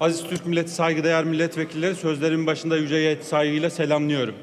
Aziz Türk Milleti saygıdeğer milletvekilleri sözlerimin başında yüce saygıyla selamlıyorum.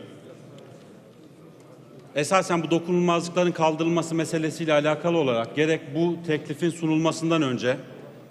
Esasen bu dokunulmazlıkların kaldırılması meselesiyle alakalı olarak gerek bu teklifin sunulmasından önce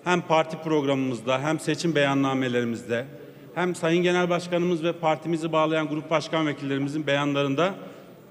hem parti programımızda hem seçim beyannamelerimizde hem Sayın Genel Başkanımız ve partimizi bağlayan grup başkan vekillerimizin beyanlarında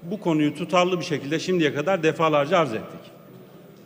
bu konuyu tutarlı bir şekilde şimdiye kadar defalarca arz ettik.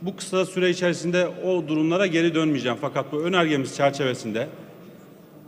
Bu kısa süre içerisinde o durumlara geri dönmeyeceğim. Fakat bu önergemiz çerçevesinde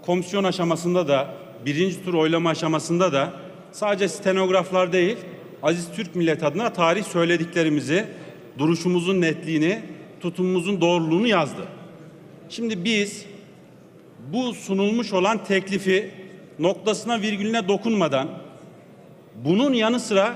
komisyon aşamasında da birinci tur oylama aşamasında da sadece stenograflar değil Aziz Türk millet adına tarih söylediklerimizi, duruşumuzun netliğini, tutumumuzun doğruluğunu yazdı. Şimdi biz bu sunulmuş olan teklifi noktasına virgülüne dokunmadan bunun yanı sıra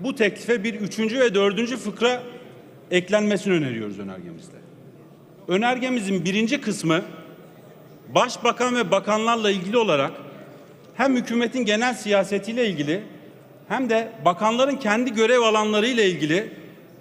bu teklife bir üçüncü ve dördüncü fıkra eklenmesini öneriyoruz önergemizde. Önergemizin birinci kısmı başbakan ve bakanlarla ilgili olarak hem hükümetin genel siyasetiyle ilgili hem de bakanların kendi görev alanları ile ilgili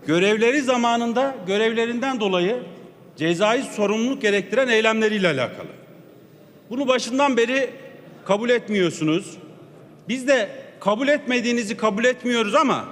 görevleri zamanında görevlerinden dolayı cezai sorumluluk gerektiren eylemleriyle alakalı. Bunu başından beri kabul etmiyorsunuz. Biz de kabul etmediğinizi kabul etmiyoruz ama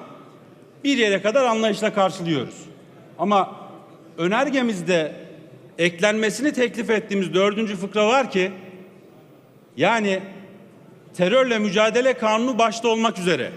bir yere kadar anlayışla karşılıyoruz. Ama önergemizde eklenmesini teklif ettiğimiz dördüncü fıkra var ki yani terörle mücadele kanunu başta olmak üzere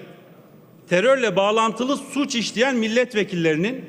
terörle bağlantılı suç işleyen milletvekillerinin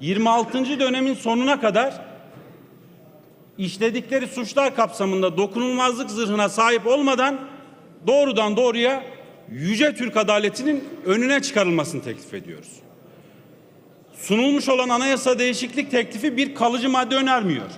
26. dönemin sonuna kadar işledikleri suçlar kapsamında dokunulmazlık zırhına sahip olmadan doğrudan doğruya yüce Türk adaletinin önüne çıkarılmasını teklif ediyoruz. Sunulmuş olan anayasa değişiklik teklifi bir kalıcı madde önermiyor.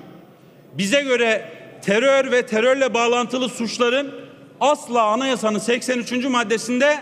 Bize göre terör ve terörle bağlantılı suçların asla anayasanın 83. maddesinde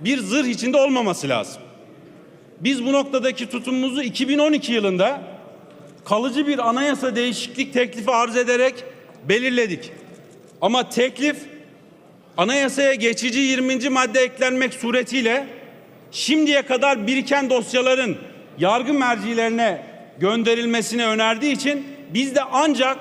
bir zırh içinde olmaması lazım. Biz bu noktadaki tutumumuzu 2012 yılında kalıcı bir anayasa değişiklik teklifi arz ederek belirledik. Ama teklif anayasaya geçici 20. madde eklenmek suretiyle şimdiye kadar biriken dosyaların yargı mercilerine gönderilmesini önerdiği için biz de ancak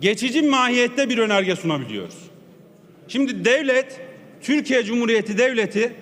geçici mahiyette bir önerge sunabiliyoruz. Şimdi devlet, Türkiye Cumhuriyeti Devleti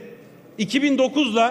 2009 ile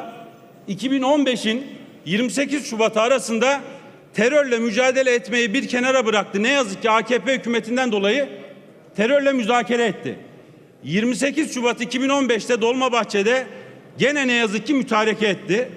2015'in 28 Şubat arasında terörle mücadele etmeyi bir kenara bıraktı. Ne yazık ki AKP hükümetinden dolayı terörle müzakere etti. 28 Şubat 2015'te Dolmabahçe'de gene ne yazık ki mütareke etti.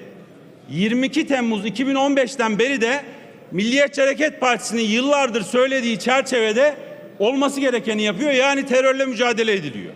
22 Temmuz 2015'ten beri de Milliyetçi Hareket Partisi'nin yıllardır söylediği çerçevede olması gerekeni yapıyor. Yani terörle mücadele ediliyor.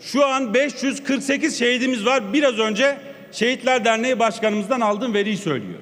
Şu an 548 şehidimiz var. Biraz önce Şehitler Derneği Başkanımızdan aldığım veriyi söylüyor.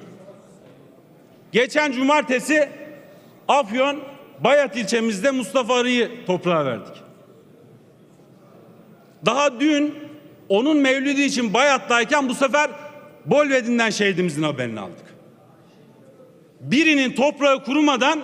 Geçen cumartesi Afyon Bayat ilçemizde Mustafa Arı'yı toprağa verdik. Daha dün onun mevlidi için Bayat'tayken bu sefer Bolvedin'den şehidimizin haberini aldık. Birinin toprağı kurumadan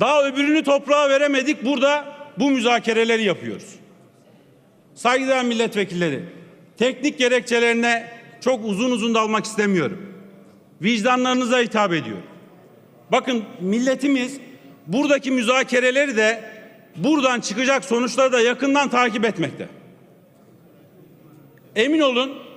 daha öbürünü toprağa veremedik. Burada bu müzakereleri yapıyoruz. Saygıdeğer milletvekilleri, teknik gerekçelerine çok uzun uzun dalmak istemiyorum. Vicdanlarınıza hitap ediyorum. Bakın milletimiz buradaki müzakereleri de buradan çıkacak sonuçları da yakından takip etmekte. Emin olun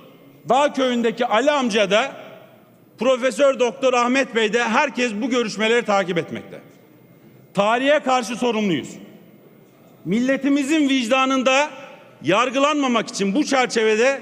Dağ köyündeki Ali amca da Profesör Doktor Ahmet Bey de herkes bu görüşmeleri takip etmekte. Tarihe karşı sorumluyuz. Milletimizin vicdanında yargılanmamak için bu çerçevede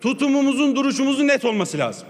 tutumumuzun, duruşumuzun net olması lazım.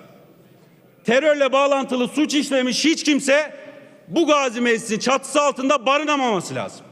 Terörle bağlantılı suç işlemiş hiç kimse bu gazi meclisin çatısı altında barınamaması lazım.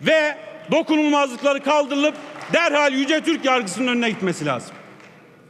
Ve dokunulmazlıkları kaldırılıp derhal Yüce Türk yargısının önüne gitmesi lazım.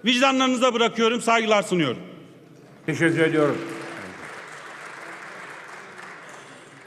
Vicdanlarınıza bırakıyorum, saygılar sunuyorum. Teşekkür ediyorum.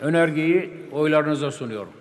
Önergeyi oylarınıza sunuyorum.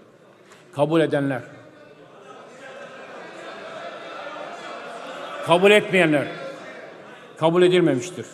Kabul edenler. Kabul etmeyenler. Kabul edilmemiştir.